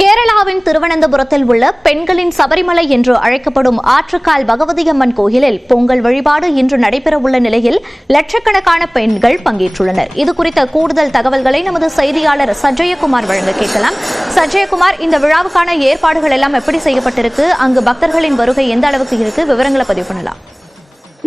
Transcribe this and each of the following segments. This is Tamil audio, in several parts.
கேரளாவின் திருவனந்தபுரத்தில் உள்ள பெண்களின் சபரிமலை என்று அழைக்கப்படும் ஆற்றுக்கால் பகவதி அம்மன் கோயிலில் பொங்கல் வழிபாடு இன்று நடைபெறவுள்ள நிலையில் லட்சக்கணக்கான பெண்கள் பங்கேற்றுள்ளனர். இது குறித்த கூடுதல் தகவல்களை நமது செய்தியாளர் சஜயகுமார் வழங்க கேட்கலாம். சஜயகுமார் இந்த விழாவுக்கான ஏற்பாடுகள் எல்லாம் எப்படி செய்யப்பட்டிருக்கு? அங்கு பக்தர்களின் வருகை எந்த அளவுக்கு இருக்கு? விவரங்களை பதிவு பண்ணலாம்.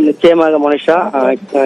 நிச்சயமாக மனுஷா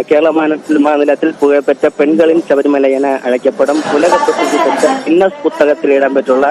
கேரள மாநிலத்தில் மாநிலத்தில் புகழ்பெற்ற பெண்களின் சபரிமலை என அழைக்கப்படும் உலக பிரசித்தி பெற்ற கின்னஸ் புத்தகத்தில் இடம்பெற்றுள்ள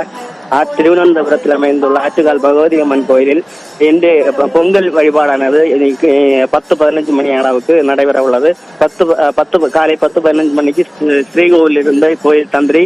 திருவனந்தபுரத்தில் அமைந்துள்ள ஆற்றுக்கால் பகவதி அம்மன் கோயிலில் இன்று பொங்கல் வழிபாடானது இன்னைக்கு பத்து பதினஞ்சு மணி அளவுக்கு நடைபெற உள்ளது. பத்து பத்து காலை பத்து பதினஞ்சு மணிக்கு ஸ்ரீகோவில் இருந்த கோயில் தந்திரி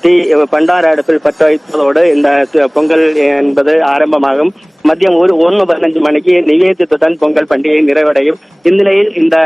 தீ பண்டார அடுப்பில் பற்ற வைப்பதோடு இந்த பொங்கல் என்பது ஆரம்பமாகும். மதியம் ஒரு ஒன்று பதினஞ்சு மணிக்கு நிவேதித்துடன் பொங்கல் பண்டிகை நிறைவடையும். இந்நிலையில் இந்த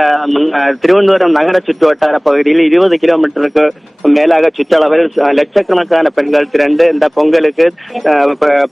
திருவனந்தபுரம் நகர சுற்று வட்டார பகுதியில் இருபது கிலோமீட்டருக்கு மேலாக சுற்றளவில் லட்சக்கணக்கான பெண்கள் திரண்டு இந்த பொங்கலுக்கு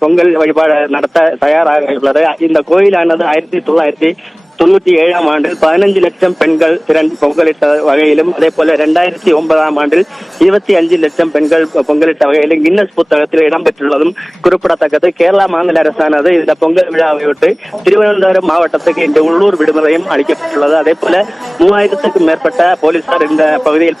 பொங்கல் வழிபாடு நடத்த தயாராக உள்ளது. இந்த கோயிலானது ஆயிரத்தி தொள்ளாயிரத்தி தொண்ணூத்தி ஏழாம் ஆண்டில் பதினஞ்சு லட்சம் பெண்கள் திறன் பொங்கலிட்ட வகையிலும் அதே போல இரண்டாயிரத்தி ஒன்பதாம் ஆண்டில் இருபத்தி அஞ்சு லட்சம் பெண்கள் பொங்கலிட்ட வகையிலும் கின்னஸ் புத்தகத்தில் இடம்பெற்றுள்ளதும் குறிப்பிடத்தக்கது. கேரளா மாநில அரசானது இந்த பொங்கல் விழாவையொட்டி திருவனந்தபுரம் மாவட்டத்துக்கு இந்த உள்ளூர் விடுமுறையும் அளிக்கப்பட்டுள்ளது. அதே போல மூவாயிரத்துக்கும் மேற்பட்ட போலீசார் இந்த பகுதியில்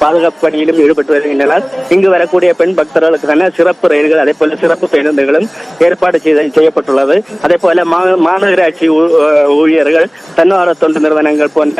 பாதுகாப்பு பணியிலும் ஈடுபட்டு வருகின்றனர். இங்கு வரக்கூடிய பெண் பக்தர்களுக்கான சிறப்பு ரயில்கள் அதே போல சிறப்பு பேருந்துகளும் ஏற்பாடு செய்யப்பட்டுள்ளது. அதே போல மாநகராட்சி ஊழியர்கள் ஊழியர்கள் தன்னார்வ தொண்டு நிறுவனங்கள் போன்ற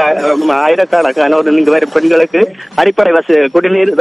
ஆயிரக்கணக்கானோர் இங்கு வரும் பெண்களுக்கு அடிப்படை வசதி குடிநீர்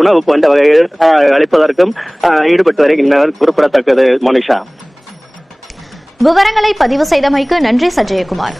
உணவு போன்ற வகையில் அளிப்பதற்கும் ஈடுபட்டு வருகின்றனர். குறிப்பிடத்தக்கது மனிஷா. விவரங்களை பதிவு செய்தமைக்கு நன்றி சஜயகுமார்